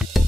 you